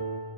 you